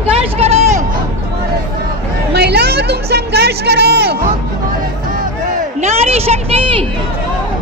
संघर्ष करो। महिलाओं, तुम संघर्ष करो। नारी शक्ति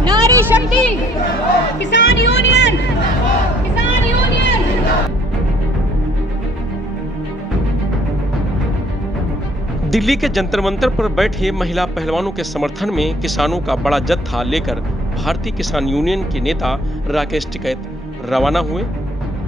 नारी शक्ति। किसान यूनियन किसान यूनियन। दिल्ली के जंतर मंतर पर बैठे महिला पहलवानों के समर्थन में किसानों का बड़ा जत्था लेकर भारतीय किसान यूनियन के नेता राकेश टिकैत रवाना हुए।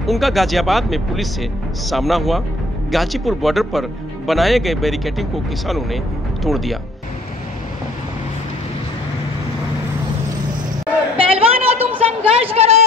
उनका गाजियाबाद में पुलिस से सामना हुआ। गाजीपुर बॉर्डर पर बनाए गए बैरिकेटिंग को किसानों ने तोड़ दिया। पहलवानों तुम संघर्ष करो।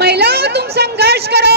महिलाओं तुम संघर्ष करो।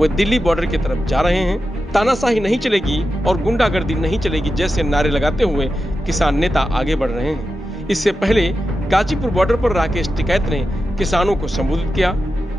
वे दिल्ली बॉर्डर की तरफ़ जा रहे हैं। तानाशाही नहीं चलेगी और गुंडागर्दी नहीं चलेगी जैसे नारे लगाते हुए किसान नेता आगे बढ़ रहे हैं। इससे पहले गाजीपुर बॉर्डर पर राकेश टिकैत ने किसानों को संबोधित किया।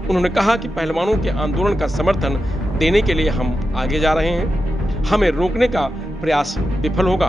उन्होंने कहा कि पहलवानों के आंदोलन का समर्थन देने के लिए हम आगे जा रहे हैं। हमें रोकने का प्रयास विफल होगा।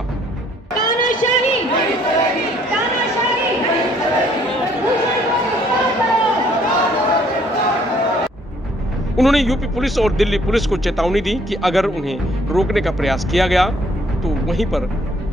उन्होंने यूपी पुलिस और दिल्ली पुलिस को चेतावनी दी कि अगर उन्हें रोकने का प्रयास किया गया तो वहीं पर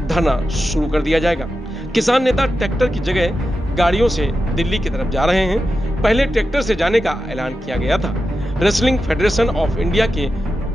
धरना शुरू कर दिया जाएगा। किसान नेता ट्रैक्टर की जगह गाड़ियों से दिल्ली की तरफ़ जा रहे हैं। पहले ट्रैक्टर से जाने का ऐलान किया गया था। रेसलिंग फेडरेशन ऑफ़ इंडिया के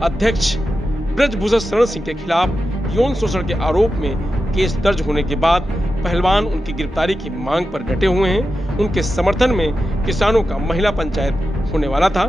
अध्यक्ष ब्रजभूषण शरण सिंह के खिलाफ यौन शोषण के आरोप में केस दर्ज होने के बाद पहलवान उनकी गिरफ्तारी की मांग पर डटे हुए हैं। उनके समर्थन में किसानों का महिला पंचायत होने वाला था।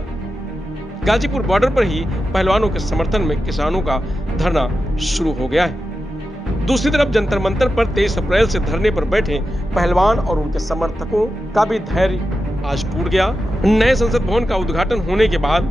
गाजीपुर बॉर्डर पर ही पहलवानों के समर्थन में किसानों का धरना शुरू हो गया है। दूसरी तरफ़ जंतर मंतर पर 23 अप्रैल से धरने पर बैठे पहलवान और उनके समर्थकों का भी धैर्य आज टूट गया। नए संसद भवन का उद्घाटन होने के बाद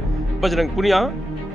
बजरंग पुनिया,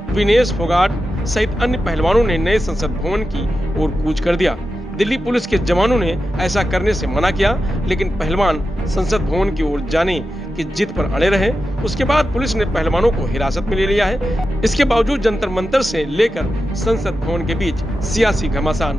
विनेश फोगाट सहित अन्य पहलवानों ने नए संसद भवन की ओर कूच कर दिया। दिल्ली पुलिस के जवानों ने ऐसा करने से मना किया, लेकिन पहलवान संसद भवन की ओर जाने की जिद पर अड़े रहे। उसके बाद पुलिस ने पहलवानों को हिरासत में ले लिया है। इसके बावजूद जंतर मंतर से लेकर संसद भवन के बीच सियासी घमासान।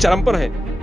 चरम पर है।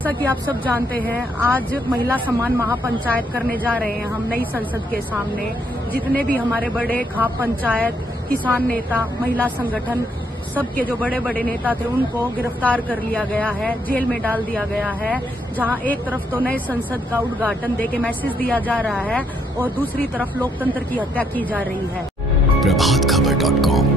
जैसा कि आप सब जानते हैं, आज महिला सम्मान महापंचायत करने जा रहे हैं हम नई संसद के सामने। जितने भी हमारे बड़े खाप पंचायत, किसान नेता, महिला संगठन, सबके जो बड़े बड़े नेता थे, उनको गिरफ़्तार कर लिया गया है, जेल में डाल दिया गया है, जहाँ एक तरफ़ तो नए संसद का उद्घाटन दे के मैसेज दिया जा रहा है और दूसरी तरफ़ लोकतंत्र की हत्या की जा रही है। प्रभात खबर डॉट कॉम,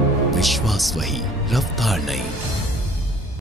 विश्वास वही, रफ्तार नहीं